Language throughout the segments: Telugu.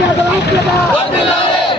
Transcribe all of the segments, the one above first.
के खिलाफ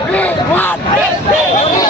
भेदभाव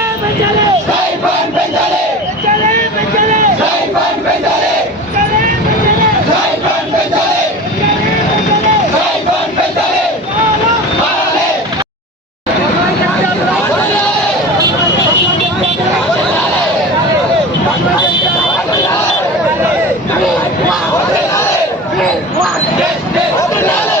వదిలాలి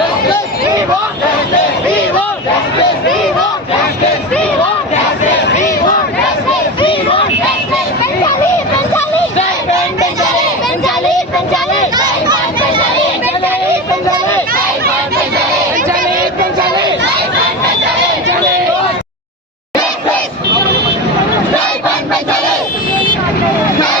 Come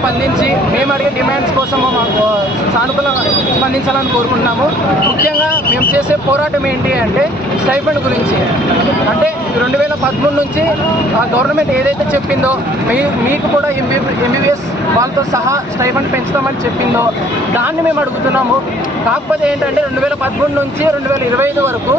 స్పందించి మేము అడిగే డిమాండ్స్ కోసం మాకు సానుకూల స్పందించాలని కోరుకుంటున్నాము. ముఖ్యంగా మేము చేసే పోరాటం ఏంటి అంటే స్టైఫండ్ గురించి. అంటే రెండు వేల పదమూడు నుంచి ఆ గవర్నమెంట్ ఏదైతే చెప్పిందో మీ మీకు కూడా ఎంబీ ఎంబీబీఎస్ వాళ్ళతో సహా స్టైఫండ్ పెంచుతామని చెప్పిందో దాన్ని మేము అడుగుతున్నాము. కాకపోతే ఏంటంటే రెండు వేల పదమూడు నుంచి రెండు వేల ఇరవై ఐదు వరకు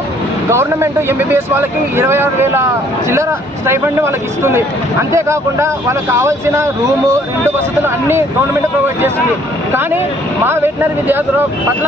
గవర్నమెంట్ ఎంబీబీఎస్ వాళ్ళకి ఇరవై ఆరు వేల చిల్లర స్టైఫండ్ వాళ్ళకి ఇస్తుంది. అంతేకాకుండా వాళ్ళకి కావాల్సిన రూము రెండు వసతులు అన్నీ గవర్నమెంట్ ప్రొవైడ్ చేస్తుంది. కానీ మా వెటనరీ విద్యార్థుల పట్ల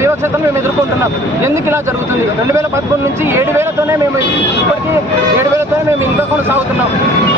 వివక్షతను మేము ఎదుర్కొంటున్నాం. ఎందుకు ఇలా జరుగుతుంది? రెండు వేల పదకొండు నుంచి ఏడు వేలతోనే మేము ఇప్పటికీ ఏడు వేలతోనే మేము ఇంకా కొనసాగుతున్నాం.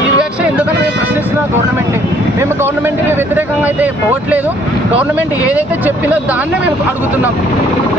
ఈ వివక్ష ఎందుకని మేము ప్రశ్నిస్తున్నాం గవర్నమెంట్ని? మేము గవర్నమెంట్కి వ్యతిరేకంగా అయితే పోవట్లేదు. గవర్నమెంట్ ఏదైతే చెప్పిందో దాన్నే మేము అడుగుతున్నాం.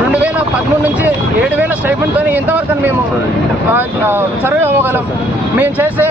రెండు వేల పదమూడు నుంచి ఏడు వేల స్టైఫండ్తో ఎంతవరకు మేము సర్వే అవ్వగలం. మేము చేసే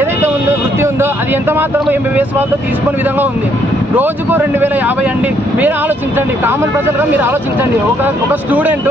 ఏదైతే ఉందో వృత్తి ఉందో అది ఎంత మాత్రం ఎంబీబీఎస్ వాళ్ళతో తీసుకునే విధంగా ఉంది. రోజుకు రెండు వేల యాభై అండి. మీరు ఆలోచించండి. కామన్ ప్రజలుగా మీరు ఆలోచించండి. ఒక ఒక స్టూడెంట్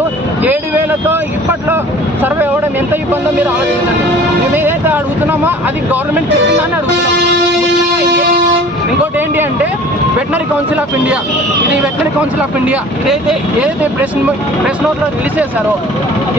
ఏడు వేలతో ఇప్పట్లో సర్వే అవ్వడం ఎంత ఇబ్బందో మీరు ఆలోచించండి. మేము ఏదైతే అడుగుతున్నామో అది గవర్నమెంట్ చెప్పిందని అడుగుతున్నాం. ఇంకోటి ఏంటి అంటే వెటనరీ కౌన్సిల్ ఆఫ్ ఇండియా. ఇది వెటనరీ కౌన్సిల్ ఆఫ్ ఇండియా. ఇదైతే ఏదైతే ప్రెస్ ప్రెస్ నోట్లో రిలీజ్ చేశారో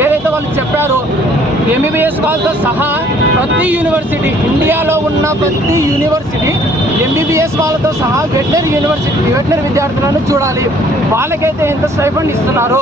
ఏదైతే వాళ్ళు చెప్పారో ఎంబీబీఎస్ వాళ్ళతో సహా ప్రతి యూనివర్సిటీ ఇండియాలో ఉన్న ప్రతి యూనివర్సిటీ ఎంబీబీఎస్ వాళ్ళతో సహా వెటనరీ యూనివర్సిటీ వెటనరీ విద్యార్థులను చూడాలి. వాళ్ళకైతే ఎంత స్టైఫండ్ ఇస్తున్నారో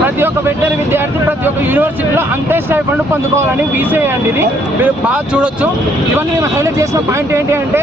ప్రతి ఒక్క వెటనరీ విద్యార్థి ప్రతి ఒక్క యూనివర్సిటీలో అంతే స్టైఫండ్ పొందుకోవాలని బీసీఐ అండి ఇది మీరు బాగా చూడొచ్చు. ఇవన్నీ నేను హైలైట్ చేసిన పాయింట్ ఏంటి అంటే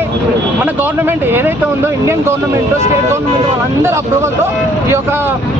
మన గవర్నమెంట్ ఏదైతే ఉందో ఇండియన్ గవర్నమెంట్ స్టేట్ గవర్నమెంట్ వాళ్ళందరి అప్రూవల్తో ఈ యొక్క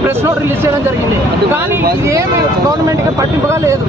ప్రెస్ నోట్ రిలీజ్ చేయడం జరిగింది. కానీ ఇది ఏమి గవర్నమెంట్కి పట్టింపుగా లేదు.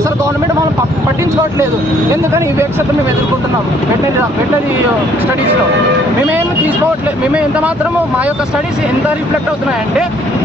సార్ గవర్నమెంట్ మనం ప- పట్టించుకోవట్లేదు. ఎందుకని ఈ వివక్షత మేము ఎదుర్కొంటున్నాం వెటనరీ వెటనరీ స్టడీస్లో uh, మేమేం తీసుకోవట్లేదు మేమే ఎంత మాత్రము మా యొక్క స్టడీస్ ఎంత రిఫ్లెక్ట్ అవుతున్నాయంటే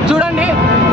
చూడండి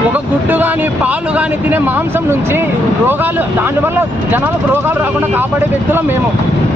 ఒక గుడ్డు కానీ పాలు కానీ తినే మాంసం నుంచి రోగాలు దానివల్ల జనాలకు రోగాలు రాకుండా కాపాడే వ్యక్తులం మేము.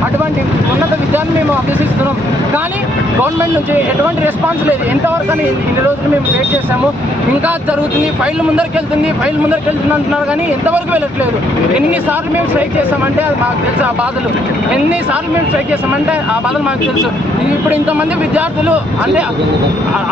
అటువంటి ఉన్నత విద్యాన్ని మేము అభ్యసిస్తున్నాం. కానీ గవర్నమెంట్ నుంచి ఎటువంటి రెస్పాన్స్ లేదు. ఎంతవరకు అని ఇన్ని రోజులు మేము వెయిట్ చేసాము ఇంకా జరుగుతుంది ఫైల్ ముందరికి వెళ్తుంది ఫైల్ ముందరికి వెళ్తుంది అంటున్నారు కానీ ఎంతవరకు వెళ్ళట్లేదు. ఎన్నిసార్లు మేము స్ట్రైక్ చేసామంటే అది మాకు తెలుసు ఆ బాధలు. ఎన్నిసార్లు మేము స్ట్రైక్ చేసామంటే ఆ బాధలు మాకు తెలుసు. ఇప్పుడు ఇంతమంది విద్యార్థులు అంటే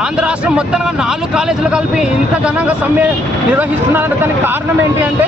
ఆంధ్ర రాష్ట్రం మొత్తంగా నాలుగు కాలేజీలు కలిపి ఇంత ఘనంగా సమ్మె నిర్వహిస్తున్నారంటే దానికి కారణం ఏంటి అంటే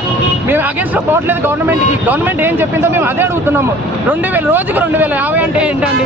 మేము అగేన్స్ట్ పోవట్లేదు గవర్నమెంట్కి గవర్నమెంట్ ఏం చెప్పిందో మేము అదే అడుగుతున్నాము. రెండు వేల రోజుకి రెండు వేల యాభై అంటే ఏంటండి?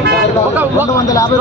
ఒక రెండు వందల యాభై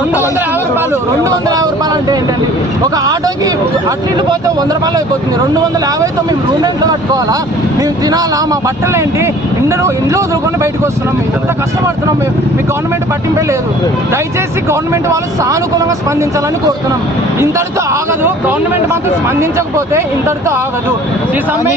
రూపాయలు రెండు వందల యాభై రూపాయలు అంటే ఏంటండి? ఒక ఆటోకి అటు ఇటు పోతే వంద రూపాయలు అయిపోతుంది. రెండు వందల యాభైతో మేము రూమ్ రెంట్లో కట్టుకోవాలా? మేము తినాలా? మా బట్టలు ఏంటి? ఇండ్లు ఇంట్లో వదులుకొని బయటకు వస్తున్నాం. మేము ఎంత కష్టపడుతున్నాం? మేము మీ గవర్నమెంట్ పట్టింపే లేదు. దయచేసి గవర్నమెంట్ వాళ్ళు సానుకూలంగా స్పందించాలని కోరుతున్నాం. ఇంతటితో ఆగదు. గవర్నమెంట్ మాత్రం స్పందించకపోతే ఇంతటితో ఆగదు. ఈ సమ్మె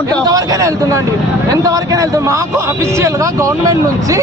ఉంటాం. ఎంతవరకైనా వెళ్తుందండి. ఎంతవరకైనా వెళ్తుంది. మాకు అఫీషియల్గా గవర్నమెంట్ నుంచి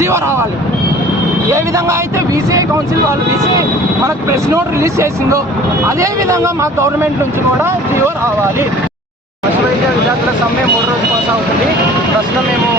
జీవో రావాలి. ఏ విధంగా అయితే బీసీఐ కౌన్సిల్ వాళ్ళు బీసీఐ మనకు ప్రెస్ నోట్ రిలీజ్ చేసిందో అదే విధంగా మా గవర్నమెంట్ నుంచి కూడా జీవో రావాలి. పశు వైద్య విద్యార్థుల సమ్మె మూడు రోజులు కొనసాగుతుంది. ప్రస్తుతం మేము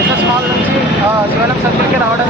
ఎస్ఎస్ మాల్ నుంచి శివనం సర్కిల్కి రావడం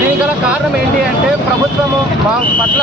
దీనికి గల కారణం ఏంటి అంటే ప్రభుత్వము మా పట్ల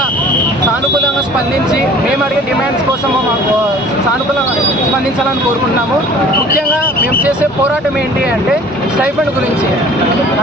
సానుకూలంగా స్పందించి మేము అడిగే డిమాండ్స్ కోసము మాకు సానుకూలంగా స్పందించాలని కోరుకుంటున్నాము. ముఖ్యంగా మేము చేసే పోరాటం ఏంటి అంటే స్టైఫండ్ గురించి.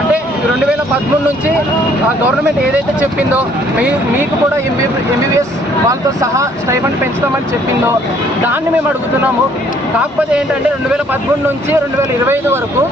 అంటే రెండు వేల పదమూడు నుంచి ఆ గవర్నమెంట్ ఏదైతే చెప్పిందో మీ మీకు కూడా ఎంబీ ఎంబీబీఎస్ వాళ్ళతో సహా స్టైఫండ్ పెంచుతామని చెప్పిందో దాన్ని మేము అడుగుతున్నాము. కాకపోతే ఏంటంటే రెండు వేల పదమూడు నుంచి రెండు వేల ఇరవై ఐదు వరకు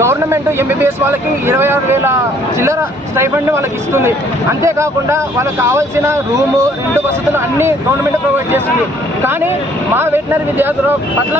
గవర్నమెంట్ ఎంబీబీఎస్ వాళ్ళకి ఇరవై ఆరు వేల చిల్లర స్టైఫండ్ వాళ్ళకి ఇస్తుంది. అంతేకాకుండా వాళ్ళకి కావాల్సిన రూము రెండు వసతులు అన్నీ గవర్నమెంట్ ప్రొవైడ్ చేస్తుంది. కానీ మా వెటనరీ విద్యార్థుల పట్ల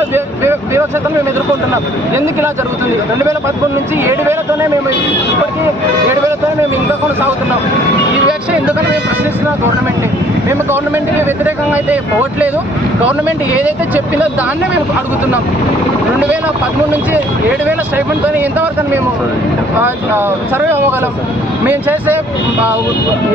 వివక్షతను మేము ఎదుర్కొంటున్నాం. ఎందుకు ఇలా జరుగుతుంది? రెండు వేల పదకొండు నుంచి ఏడు వేలతోనే మేము ఇప్పటికీ ఏడు వేలతోనే మేము ఇంకా కొనసాగుతున్నాం. ఈ వివక్ష ఎందుకని మేము ప్రశ్నిస్తున్నాం గవర్నమెంట్ని? మేము గవర్నమెంట్కి వ్యతిరేకంగా అయితే పోవట్లేదు. గవర్నమెంట్ ఏదైతే చెప్పిందో దాన్నే మేము అడుగుతున్నాం. రెండు వేల పదమూడు నుంచి ఏడు వేల స్టైఫండ్తో ఎంతవరకు మేము సర్వే అవ్వగలం. మేము చేసే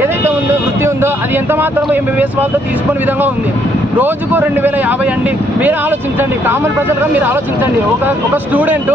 ఏదైతే ఉందో వృత్తి ఉందో అది ఎంత మాత్రం ఎంబీబీఎస్ వాళ్ళతో తీసుకునే విధంగా ఉంది. రోజుకు రెండు వేల యాభై అండి. మీరు ఆలోచించండి. కామన్ ప్రజలుగా మీరు ఆలోచించండి. ఒక ఒక స్టూడెంట్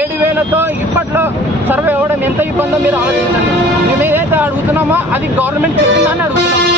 ఏడు వేలతో ఇప్పట్లో సర్వే అవ్వడం ఎంత ఇబ్బందో మీరు ఆలోచించండి. మేము ఏదైతే అడుగుతున్నామో అది గవర్నమెంట్ చెప్పిందని అడుగుతున్నాం.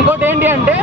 ఇంకోటి ఏంటి అంటే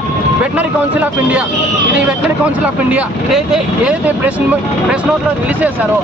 వెటనరీ కౌన్సిల్ ఆఫ్ ఇండియా. ఇది వెటనరీ కౌన్సిల్ ఆఫ్ ఇండియా. ఇదైతే ఏదైతే ప్రెస్ ప్రెస్ నోట్లో రిలీజ్ చేశారో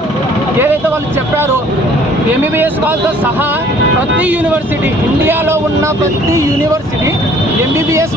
ఏదైతే వాళ్ళు చెప్పారో ఎంబీబీఎస్ కాల్తో సహా ప్రతి యూనివర్సిటీ ఇండియాలో ఉన్న ప్రతి యూనివర్సిటీ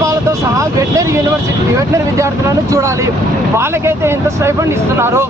వాళ్ళతో సహా వెటనరీ యూనివర్సిటీ వెటనరీ విద్యార్థులను చూడాలి. వాళ్ళకైతే ఎంత స్టైఫండ్ ఇస్తున్నారో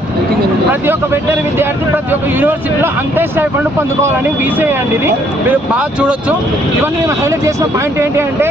ప్రతి ఒక్క వెటనరీ విద్యార్థి ప్రతి ఒక్క యూనివర్సిటీలో అంతే స్టైఫండ్ పొందుకోవాలని బీసీఐ అండి ఇది. మీరు బాగా చూడొచ్చు. ఇవన్నీ మేము హైలైట్ చేసిన పాయింట్ ఏంటి అంటే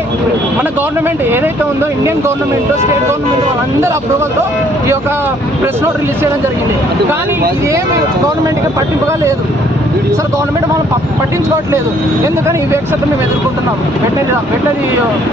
మన గవర్నమెంట్ ఏదైతే ఉందో ఇండియన్ గవర్నమెంట్ స్టేట్ గవర్నమెంట్ వాళ్ళందరూ అప్రూవల్తో ఈ యొక్క ప్రెస్ నోట్ రిలీజ్ చేయడం జరిగింది. కానీ ఇది ఏమి గవర్నమెంట్కి పట్టింపుగా లేదు. సార్ గవర్నమెంట్ మనం పట్టించుకోవట్లేదు. ఎందుకని ఈ వ్యక్సత మేము ఎదుర్కొంటున్నాం వెటనరీ వెటనరీ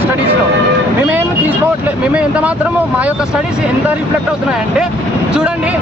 స్టడీస్లో మేమేం తీసుకోవట్లేదు మేము ఎంత మాత్రము మా యొక్క స్టడీస్ ఎంత రిఫ్లెక్ట్ అవుతున్నాయంటే చూడండి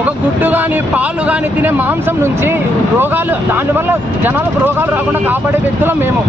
ఒక గుడ్డు కానీ పాలు కానీ తినే మాంసం నుంచి రోగాలు దానివల్ల జనాలకు రోగాలు రాకుండా కాపాడే వ్యక్తులం మేము.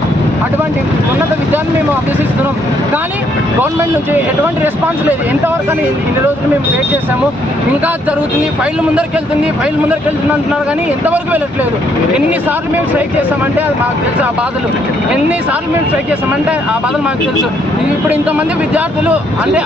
అటువంటి ఉన్నత విద్యాన్ని మేము అభ్యసిస్తున్నాం. కానీ గవర్నమెంట్ నుంచి ఎటువంటి రెస్పాన్స్ లేదు. ఎంతవరకు అని ఇన్ని రోజులు మేము వెయిట్ చేసాము ఇంకా జరుగుతుంది. ఫైల్ ముందరికి వెళ్తుంది. ఫైల్ ముందరికి వెళ్తుంది అంటున్నారు కానీ ఎంతవరకు వెళ్ళట్లేదు. ఎన్నిసార్లు మేము స్ట్రైక్ చేస్తామంటే అది మాకు తెలుసు ఆ బాధలు. ఎన్నిసార్లు మేము స్ట్రైక్ చేస్తామంటే ఆ బాధలు మాకు తెలుసు. ఇప్పుడు ఇంతమంది విద్యార్థులు అంటే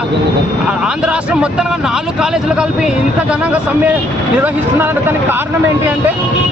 ఆంధ్ర రాష్ట్రం మొత్తంగా నాలుగు కాలేజీలు కలిపి ఇంత ఘనంగా సమ్మె నిర్వహిస్తున్నారంటే దానికి కారణం ఏంటి అంటే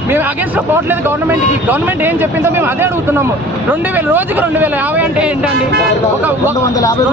మేము అగేన్స్ట్ పోవట్లేదు గవర్నమెంట్కి. గవర్నమెంట్ ఏం చెప్పిందో మేము అదే అడుగుతున్నాము. రెండు వేల రోజుకి రెండు వేల యాభై అంటే ఏంటండి? ఒక రెండు వందల యాభై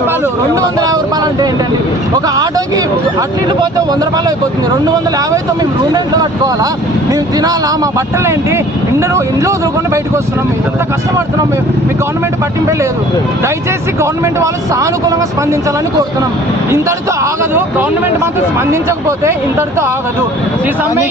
రూపాయలు రెండు వందల యాభై రూపాయలు అంటే ఏంటండి? ఒక ఆటోకి అటు ఇటు పోతే వంద రూపాయలు అయిపోతుంది. రెండు వందల యాభైతో మేము రూమ్ రెంట్లో కట్టుకోవాలా? మేము తినాలా? మా బట్టలు ఏంటి ఇంట్లో ఇంట్లో వదులుకొని బయటకు వస్తున్నాం మేము. ఎంత కష్టపడుతున్నాం మేము. మీ గవర్నమెంట్ పట్టింపే లేదు. దయచేసి గవర్నమెంట్ వాళ్ళు సానుకూలంగా స్పందించాలని కోరుతున్నాం. ఇంతటితో ఆగదు. గవర్నమెంట్ మాత్రం స్పందించకపోతే ఇంతటితో ఆగదు. ఈ సమ్మె.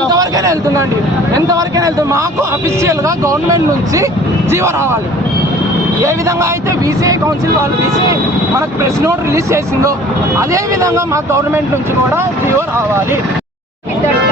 ఎంతవరకైనా వెళ్తుందండి. ఎంతవరకైనా వెళ్తుంది. మాకు అఫీషియల్గా గవర్నమెంట్ నుంచి జీవో రావాలి. ఏ విధంగా అయితే బీసీఐ కౌన్సిల్ వాళ్ళు బీసీఐ మనకు ప్రెస్ నోట్ రిలీజ్ చేసిందో అదే విధంగా మా గవర్నమెంట్ నుంచి కూడా జీవో రావాలి.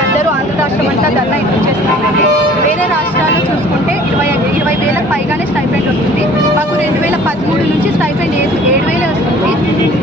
ఇద్దరు ఆంధ్ర రాష్ట్రం అంతా ధర్నా ఇష్యూ చేస్తున్నారండి వేరే రాష్ట్రాల్లో చూసుకుంటే ఇరవై ఇరవై వేలకు పైగానే స్టైపెండ్ వస్తుంది. మాకు రెండు వేల పదమూడు నుంచి స్టైపెండ్ ఏడు ఏడు వేలే వస్తుంది.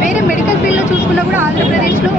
వేరే మెడికల్ ఫీల్డ్లో చూసుకున్నా కూడా ఆంధ్రప్రదేశ్లో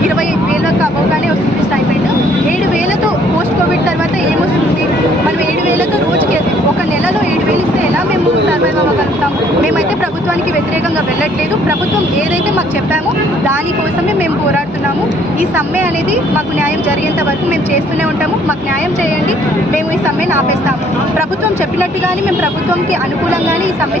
ఇరవై వేలకు అబవ్గానే వస్తుంది స్టైపెండ్ ఏడు వేలతో పోస్ట్ కోవిడ్ తర్వాత ఏమొస్తుంది మనం ఏడు వేలతో రోజుకి ఒక నెలలో ఏడు వేలు ఇస్తే ఎలా మేము సర్వైవ్ అవ్వగలుగుతాం మేమైతే ప్రభుత్వానికి వ్యతిరేకంగా వెళ్ళట్లేదు ప్రభుత్వం ఏదైతే మాకు చెప్పామో దానికోసమే మేము పోరాడుతున్నాము ఈ సమ్మె అనేది మాకు న్యాయం జరిగేంత వరకు మేము చేస్తూనే ఉంటాం. మాకు న్యాయం చేయండి మేము ఈ సమ్మెను ఆపేస్తాము. ప్రభుత్వం చెప్పినట్టుగానే మేము ప్రభుత్వంకి అనుకూలంగానే ఈ సమ్మె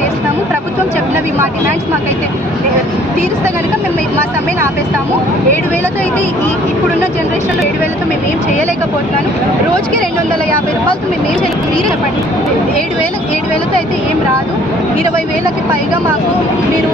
చేస్తాము ప్రభుత్వం చెప్పినవి మా డిమాండ్స్ మాకైతే తీరుస్తే కనుక మేము మా సమ్మెను ఆపేస్తాము. ఏడు వేలతో అయితే ఈ ఇప్పుడున్న జనరేషన్లో ఏడు వేలతో మేము ఏం చేయలేకపోతున్నాను. రోజుకి రెండు వందల యాభై రూపాయలతో మేము ఏం చేయాలి? మీరు చెప్పండి. ఏడు వేల ఏడు వేలతో అయితే ఏం రాదు. ఇరవై వేలకి పైగా మాకు మీరు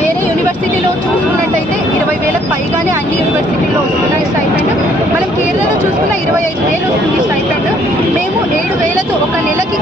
వేరే యూనివర్సిటీలో చూసుకున్నట్టయితే ఇరవై వేలకు పైగానే అన్ని యూనివర్సిటీలో వస్తున్నాయి స్టైఫండ్. మనం కేరళలో చూసుకున్న ఇరవై ఐదు వేలు వస్తుంది స్టైపెండ్ మేము ఏడు వేలతో ఒక నెలకి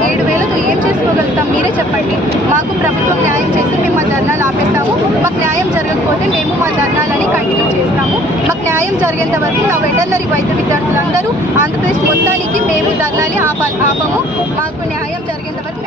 వెళ్తాం. మీరే చెప్పండి. మాకు ప్రభుత్వం న్యాయం చేసి మేము మా ధర్నాలు ఆపేస్తాము. మాకు న్యాయం జరగకపోతే మేము మా ధర్నాలని కంటిన్యూ చేస్తాము. మాకు న్యాయం జరిగేంత వరకు నా వెటర్నరీ వైద్య విద్యార్థులందరూ ఆంధ్రప్రదేశ్ మొత్తానికి మేము ధర్నాని ఆప ఆపము. మాకు న్యాయం జరిగేంత వరకు